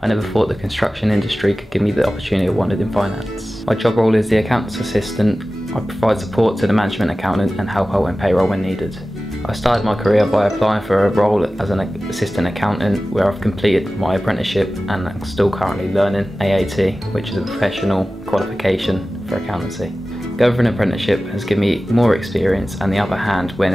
I never thought the construction industry could give me the opportunity I wanted in finance. My job role is the accounts assistant. I provide support to the management accountant and help out in payroll when needed. I started my career by applying for a role as an assistant accountant where I've completed my apprenticeship and I'm still currently learning AAT, which is a professional qualification for accountancy. Going for an apprenticeship has given me more experience and the upper hand when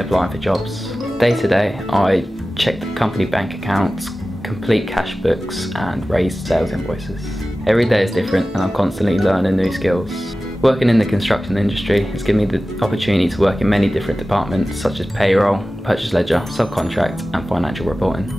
applying for jobs. Day to day, I check the company bank accounts, complete cash books and raise sales invoices. Every day is different and I'm constantly learning new skills. Working in the construction industry has given me the opportunity to work in many different departments such as payroll, purchase ledger, subcontract and financial reporting.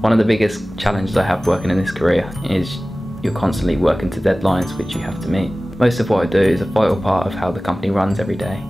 One of the biggest challenges I have working in this career is you're constantly working to deadlines which you have to meet. Most of what I do is a vital part of how the company runs every day.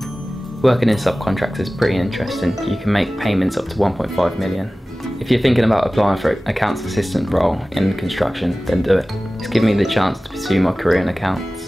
Working in subcontracts is pretty interesting. You can make payments up to 1.5 million if you're thinking about applying for an accounts assistant role in construction, then do it. It's given me the chance to pursue my career in accounts.